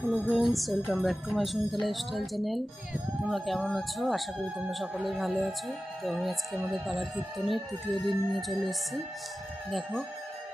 Hello friends welcome back to my Sumita lifestyle channel তোমরা কেমন আছো? আশা করি তোমরা সকলেই ভালো আছো। তো আমি আজকে আমাদের পাড়ার কীর্তনের তৃতীয় দিন নিয়ে চলে এসেছি। দেখো,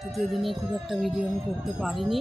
তৃতীয় দিনে খুব একটা ভিডিও আমি করতে পারিনি,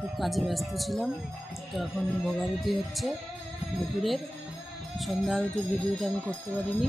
খুব কাজে ব্যস্ত ছিলাম। তো এখন ভোগাবতী হচ্ছে, দুপুরের। সন্ধ্যা আরতির ভিডিওটা আমি করতে পারিনি।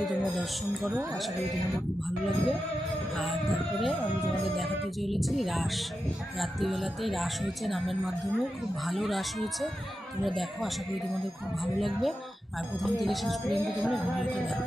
তো তোমরা দর্শন করো। আশা করি তোমাদের খুব ভালো লাগবে। আর তারপরে আমি তোমাদের দেখাতে চলেছি রাস। রাত্রিবেলাতে রাস হয়েছে নামের মাধ্যমে। খুব ভালো রাস হয়েছে। তোমরা দেখো, আশা করি তোমাদের খুব ভালো লাগবে। আর প্রথম থেকে শেষ পর্যন্ত তোমরা ভিডিওটা দেখো।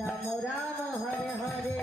রাম রাম, হরে হরে।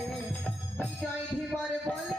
বিজয় বলছে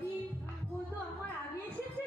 কি বন্ধু আমার আগে এসেছে?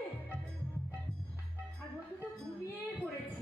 আর বন্ধু তো ঘুমিয়ে পড়েছে।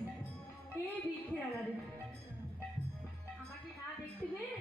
এই বৃক্ষের আড়ালে আমাকে না দেখতে পেয়ে?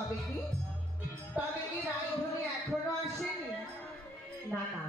তবে কি? তবে কি রায়ধনী এখনও আসেনি? না না।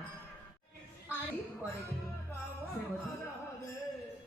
আরে পরে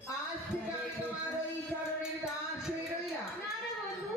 আজ থেকে আমি তোমার ওই চরণের দাস হয়ে রইলাম। না না বন্ধু।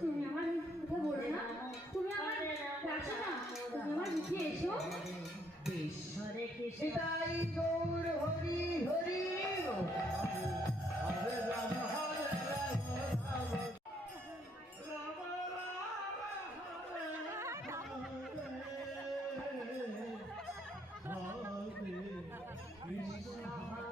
তুমি আমার কথা বলো না। তুমি আমার না। তুমি আমার মুখে এসো। বেশ। হরে কৃষ্ণ তাই গৌর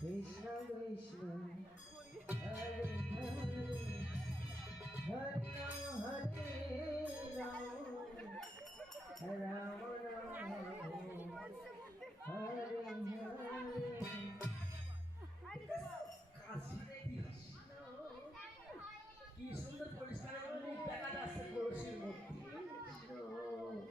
কৃষ্ণ কৃষ্ণ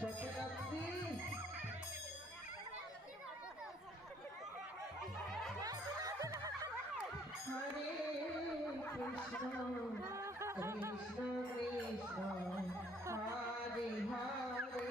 সত্যি হরে কৃষ্ণ কৃষ্ণ কৃষ্ণ হরে হরে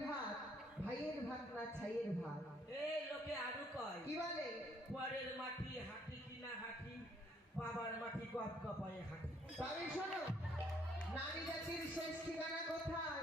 ভাত ভাইয়ের ভাত ছাইয়ের ভাত এই লোকে আরও কয় কি বলে পরের মাটি হাঁটি কিনা হাঁটি বাবার মাটি গপ গপায়ে হাঁটি তবে শোনো নারী জাতির শেষ ঠিকানা কোথায়?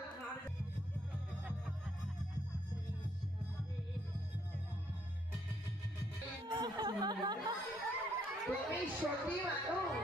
তুমি সতী মানুষ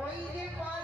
ওই যে পর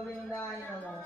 গোবিন্দায় নমঃ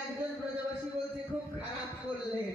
একজন ব্রজবাসী বলছে খুব খারাপ করলেন।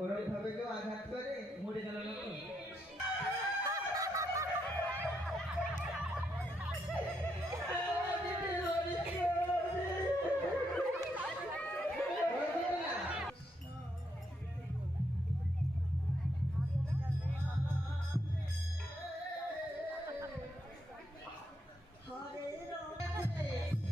ওরম ভাবে কেউ আঘাত করে মরে গেল। না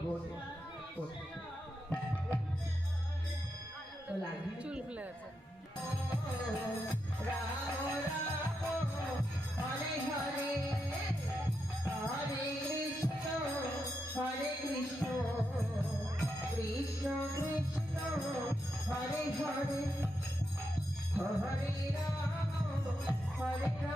Por.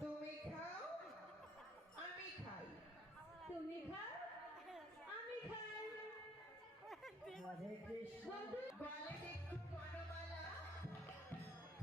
তুমি খাও আমি খাই। তুমি খাও আমি খাই। হরে কৃষ্ণ গলে একটু বনমালা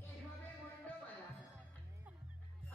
এভাবে মুন্ডমালা।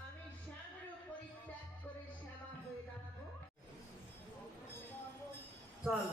আমি শ্যামরূপ পরিত্যাগ করে শ্যামা হয়ে দাঁড়াবো। চল।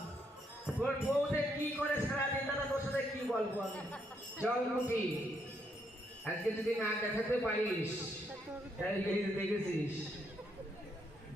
তোর বউদের কি করে সারাদিন দাদা তোর সাথে কি বলব আমি চল মুখি আজকে যদি না দেখাতে পারিস যে দেখেছিস।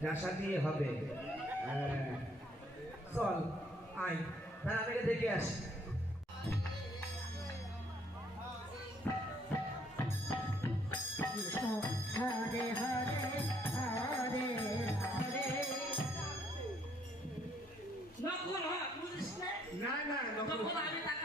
ডাসা দিয়ে হবে। হ্যাঁ। চল আয়। তার আমাকে দেখে আসি। হরে হরে হরে হরে। হয় না? না না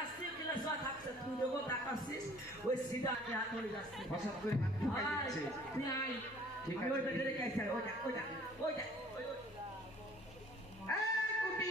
দিলে সব থাকছে তুই যখন তাকাচ্ছিস ওই সিধা যাচ্ছি করে আমি ওই আছে। বেটে রেখে আসছি ওইটা ওইটা ওইটা ওইটা এই কুটি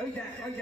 ওই দেখ ওই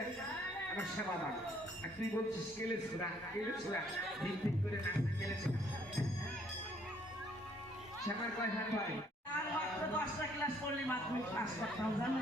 আমার সেবাদান আর তুই বলছিস কেলে ছোড়া কেলে ছোড়া। দিক দিক করে নাচতে কেলে ছোড়া। সেবার কয় হাত হয়? আর মাত্র দশটা ক্লাস করলে মাধ্যমিক পাস করতাম জানো?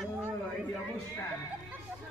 ও এই যে অবস্থা।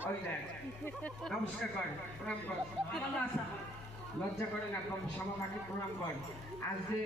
ওই দেখ নমস্কার কর প্রণাম কর। ভালো আসা লজ্জা করে না কম সমাপাকে প্রণাম কর। আজ যে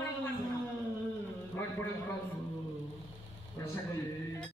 Lord, put him from Rasakul.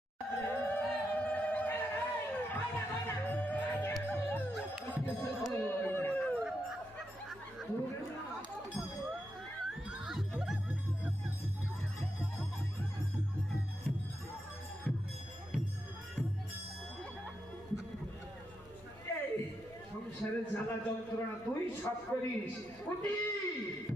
সংসারে জ্বালা যন্ত্রণা তুই সব করিস উঠি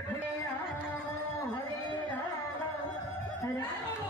এখন রাম।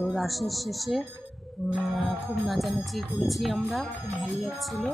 তো রাসের শেষে খুব নাচানাচি করেছি আমরা, খুব ভালো লাগছিল।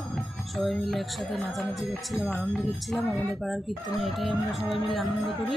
সবাই মিলে একসাথে নাচানাচি করছিলাম, আনন্দ করছিলাম। আমাদের পাড়ার কীর্তনে এটাই আমরা সবাই মিলে আনন্দ করি।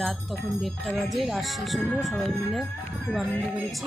রাত তখন দেড়টা বাজে, রাত শেষ হলো, সবাই মিলে খুব আনন্দ করেছি।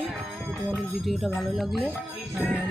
তোমাদের ভিডিওটা ভালো লাগলে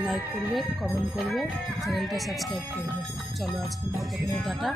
লাইক করবে কমেন্ট করবে, চ্যানেলটা সাবস্ক্রাইব করবে। চলো আজকে মতো টাটা।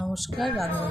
নমস্কার রাধে।